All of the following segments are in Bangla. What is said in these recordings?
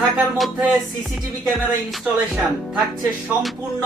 ঢাকার মধ্যে সিসিটিভি ক্যামেরা ইনস্টলেশন থাকছে সম্পূর্ণ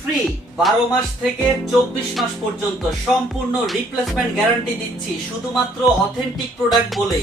ফ্রি। বারো মাস থেকে চব্বিশ মাস পর্যন্ত সম্পূর্ণ রিপ্লেসমেন্ট গ্যারান্টি দিচ্ছি, শুধুমাত্র অথেন্টিক প্রোডাক্ট বলে।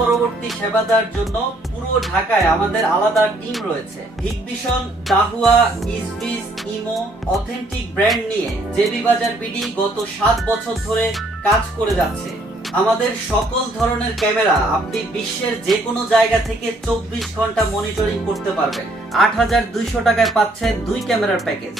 পরবর্তী সেবা দেওয়ার জন্য পুরো ঢাকায় আমাদের আলাদা টিম রয়েছে। Hikvision, Dahua EZVIZ Imou authentic brand নিয়ে জেবি বাজার পিডি গত সাত বছর ধরে কাজ করে যাচ্ছে। আমাদের সকল ধরনের ক্যামেরা আপনি বিশ্বের যে কোনো জায়গা থেকে চব্বিশ ঘণ্টা মনিটরিং করতে পারবেন। আট হাজার দুইশো টাকায় পাচ্ছেন দুই ক্যামেরার প্যাকেজ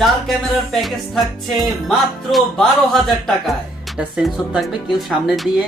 চার ক্যামেরার প্যাকেজ থাকছে মাত্র বারো হাজার টাকায়। সেন্সর থাকবে, কেউ সামনে দিয়ে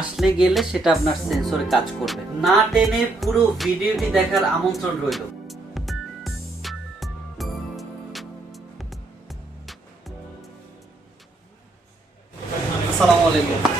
আসলে গেলে সেটা আপনার সেন্সরে কাজ করবে। না টেনে পুরো ভিডিওটি দেখার আমন্ত্রণ রইল। আসসালামু আলাইকুম।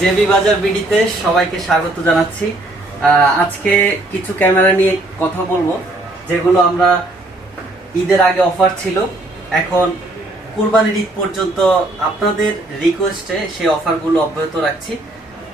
জেবি বাজার বিডিতে সবাইকে স্বাগত জানাচ্ছি। আজকে কিছু ক্যামেরা নিয়ে কথা বলব, যেগুলো আমরা ঈদের আগে অফার ছিল। এখন কুরবানির ঈদ পর্যন্ত আপনাদের রিকোয়েস্টে সেই অফারগুলো অব্যাহত রাখছি।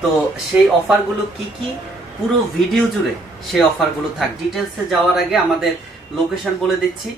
তো সেই অফারগুলো কি কি? পুরো ভিডিও জুড়ে সেই অফারগুলো থাক। ডিটেলসে যাওয়ার আগে আমাদের লোকেশন বলে দিচ্ছি।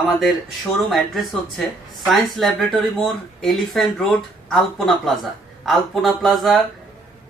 আমাদের শোরুম অ্যাড্রেস হচ্ছে সায়েন্স ল্যাবরেটরি মোড় elephant road Alpana plaza Alpana প্লাজার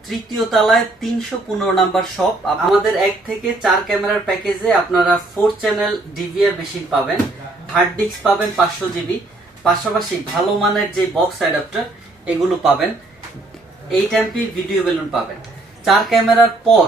তৃতীয় তলায় তিনশো পনেরো নাম্বার শপ। আমাদের এক থেকে চার ক্যামেরার প্যাকেজে আপনারা ফোর চ্যানেল ডিভিআর মেশিন পাবেন, হার্ড ডিস্ক পাবেন পাঁচশো জিবি, পাশাপাশি ভালো মানের যে বক্স অ্যাডাপ্টার, এগুলো পাবেন, এইট এমপি ভিডিও বেলুন পাবেন। চার ক্যামেরার পর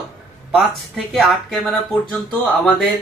পাঁচ থেকে আট ক্যামেরা পর্যন্ত আমাদের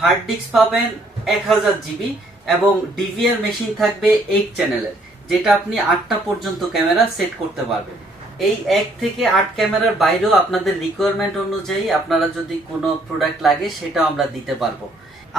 হার্ড ডিস্ক পাবেন এক হাজার জিবি এবং ডিভিআর মেশিন থাকবে এইট চ্যানেলের। যেটা আপনি আটটা পর্যন্ত ক্যামেরা সেট করতে পারবেন। এই এক থেকে আট ক্যামেরার বাইরেও আপনাদের রিকোয়ারমেন্ট অনুযায়ী আপনারা যদি কোনো প্রোডাক্ট লাগে, সেটাও আমরা দিতে পারব।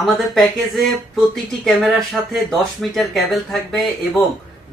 আমাদের প্যাকেজে প্রতিটি ক্যামেরার সাথে দশ মিটার ক্যাবেল থাকবে এবং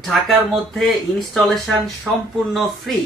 ঢাকার মধ্যে ইনস্টলেশন সম্পূর্ণ ফ্রি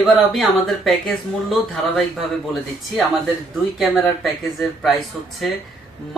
এবার আমি আমাদের প্যাকেজ মূল্য ধারাবাহিকভাবে বলে দিচ্ছি। আমাদের দুই ক্যামেরার প্যাকেজের প্রাইস হচ্ছে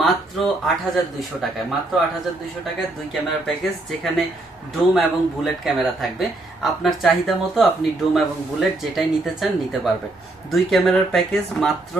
মাত্র আট হাজার দুইশো টাকায়, মাত্র আট হাজার দুইশো টাকায় দুই ক্যামেরার প্যাকেজ যেখানে ডোম এবং বুলেট ক্যামেরা থাকবে। আপনার চাহিদা মতো আপনি ডোম এবং বুলেট যেটাই নিতে চান নিতে পারবেন। দুই ক্যামেরার প্যাকেজ মাত্র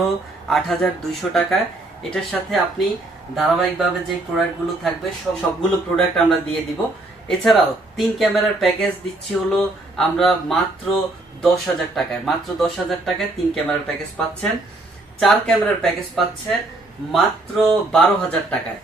আট হাজার দুইশো টাকায়। এটার সাথে আপনি ধারাবাহিকভাবে যে প্রোডাক্টগুলো থাকবে, সব সবগুলো প্রোডাক্ট আমরা দিয়ে দিব। এছাড়াও তিন ক্যামেরার প্যাকেজ দিচ্ছি হলো আমরা মাত্র দশ হাজার টাকায়, মাত্র দশ হাজার টাকায় তিন ক্যামেরার প্যাকেজ পাচ্ছেন। চার ক্যামেরার প্যাকেজ পাচ্ছেন মাত্র বারো হাজার টাকায়।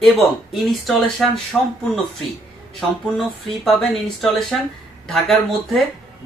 এবং ইনস্টলেশন সম্পূর্ণ ফ্রি। সম্পূর্ণ ফ্রি পাবেন ইনস্টলেশন। ঢাকার মধ্যে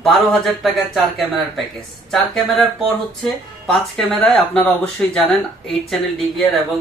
বারো হাজার টাকার চার ক্যামেরার প্যাকেজ। চার ক্যামেরার পর হচ্ছে পাঁচ ক্যামেরায় আপনারা অবশ্যই জানেন এইট চ্যানেল ডিভিআর এবং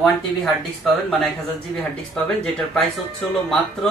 ওয়ান টিবি হার্ড ডিস্ক পাবেন মানে এক হাজার জিবি হার্ড ডিস্ক পাবেন, যেটার প্রাইস হচ্ছে হলো মাত্র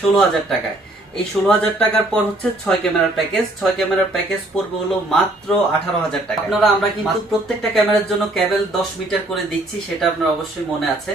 ষোলো হাজার টাকায়। এই ষোলো হাজার টাকার পর হচ্ছে ছয় ক্যামেরার প্যাকেজ ছয় ক্যামেরার প্যাকেজ পড়বে হলো মাত্র আঠারো হাজার টাকা। আপনারা আমরা কিন্তু প্রত্যেকটা ক্যামেরার জন্য ক্যাবেল দশ মিটার করে দিচ্ছি সেটা আপনার অবশ্যই মনে আছে।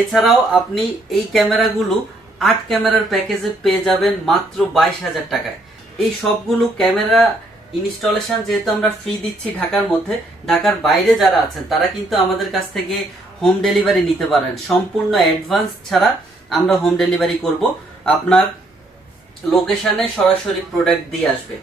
এছাড়াও আপনি এই ক্যামেরাগুলো আট ক্যামেরার প্যাকেজে পেয়ে যাবেন মাত্র বাইশ হাজার টাকায়। এই সবগুলো ক্যামেরা ইনস্টলেশন যেহেতু আমরা ফ্রি দিচ্ছি ঢাকার মধ্যে ঢাকার বাইরে যারা আছেন তারা কিন্তু আমাদের কাছ থেকে হোম ডেলিভারি নিতে পারেন। সম্পূর্ণ অ্যাডভান্স ছাড়া আমরা হোম ডেলিভারি করব। আপনার লোকেশনে সরাসরি প্রোডাক্ট দিয়ে আসবে।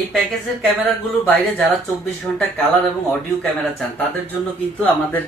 এই প্যাকেজের ক্যামেরাগুলোর বাইরে যারা চব্বিশ ঘণ্টা কালার এবং অডিও ক্যামেরা চান, তাদের জন্য কিন্তু আমাদের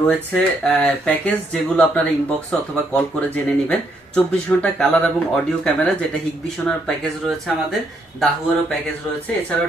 রয়েছে প্যাকেজ যেগুলো আপনারা ইনবক্সে অথবা কল করে জেনে নেবেন। চব্বিশ ঘণ্টা কালার এবং অডিও ক্যামেরা যেটা হিগবিশনের প্যাকেজ রয়েছে আমাদের, দাহুয়ারও প্যাকেজ রয়েছে। এছাড়াও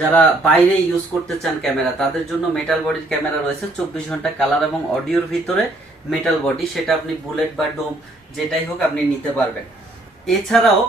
যারা বাইরে ইউজ করতে চান ক্যামেরা তাদের জন্য মেটাল বডির ক্যামেরা রয়েছে। চব্বিশ ঘণ্টা কালার এবং অডিওর ভিতরে মেটাল বডি সেটা আপনি বুলেট বা ডোম যেটাই হোক আপনি নিতে পারবেন। এছাড়াও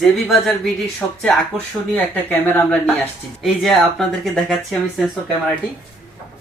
জেবি বাজার বিডির সবচেয়ে আকর্ষণীয় একটা ক্যামেরা আমরা নিয়ে আসছি। এই যে আপনাদেরকে দেখাচ্ছি আমি সেন্সর ক্যামেরাটি।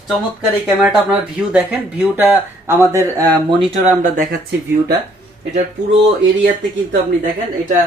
চমৎকার এই ক্যামেরাটা আপনারা ভিউ দেখেন। ভিউটা আমাদের মনিটরে আমরা দেখাচ্ছি ভিউটা এটার পুরো এরিয়াতে কিন্তু আপনি দেখেন, এটা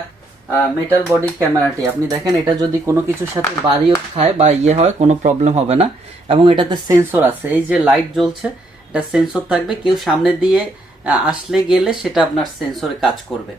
মেটাল বডির ক্যামেরাটি। আপনি দেখেন, এটা যদি কোনো কিছুর সাথে বাড়িও খায় বা ইয়ে হয়, কোনো প্রবলেম হবে না। এবং এটাতে সেন্সর আছে। এই যে লাইট জ্বলছে, এটা সেন্সর থাকবে। কেউ সামনে দিয়ে আসলে গেলে সেটা আপনার সেন্সরে কাজ করবে।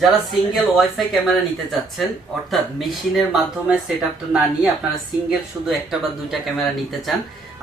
যারা সিঙ্গেল ওয়াইফাই ক্যামেরা নিতে চাচ্ছেন, অর্থাৎ মেশিনের মাধ্যমে সেট আপটা না নিয়ে আপনারা সিঙ্গেল শুধু একটা বা দুইটা ক্যামেরা নিতে চান,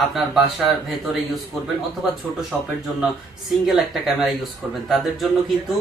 আপনার বাসার ভেতরে ইউজ করবেন অথবা ছোট শপের জন্য সিঙ্গেল একটা ক্যামেরা ইউজ করবেন। তাদের জন্য কিন্তু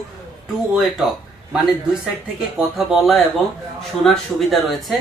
টু ওয়ে টক মানে দুই সাইড থেকে কথা বলা এবং শোনার সুবিধা রয়েছে।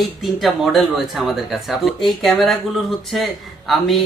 এই তিনটা মডেল রয়েছে আমাদের কাছে। তো এই ক্যামেরাগুলোর হচ্ছে আমি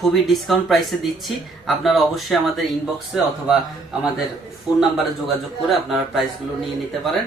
খুবই ডিসকাউন্ট প্রাইসে দিচ্ছি। আপনারা অবশ্যই আমাদের ইনবক্সে অথবা আমাদের ফোন নাম্বারে যোগাযোগ করে আপনারা প্রাইসগুলো নিয়ে নিতে পারেন।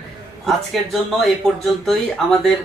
আজকের জন্য এই পর্যন্তই। আমাদের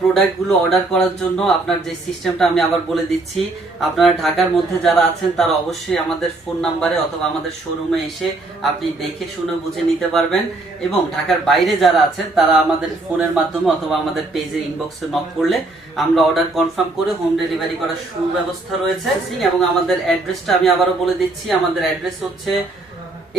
প্রোডাক্টগুলো অর্ডার করার জন্য আপনার যে সিস্টেমটা আমি আবার বলে দিচ্ছি, আপনারা ঢাকার মধ্যে যারা আছেন, তারা অবশ্যই আমাদের ফোন নাম্বারে অথবা আমাদের শোরুমে এসে আপনি দেখে, শুনে, বুঝে নিতে পারবেন। এবং ঢাকার বাইরে যারা আছেন, তারা আমাদের ফোনের মাধ্যমে অথবা আমাদের পেজে ইনবক্সে নক করলে আমরা অর্ডার কনফার্ম করে হোম ডেলিভারি করার সুব্যবস্থা রয়েছে। এবং আমাদের অ্যাড্রেসটা আমি আবারও বলে দিচ্ছি। আমাদের অ্যাড্রেস হচ্ছে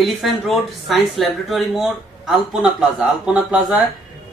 এলিফ্যান্ট রোড সায়েন্স ল্যাবরেটরি মোড় আলপনা প্লাজা। আলপনা প্লাজা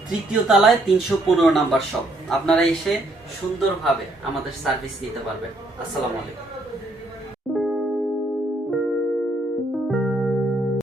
তৃতীয় তালায় তিনশো পনেরো নাম্বার শপ আপনারা এসে সুন্দরভাবে আমাদের সার্ভিস নিতে পারবেন। আসসালামু আলাইকুম।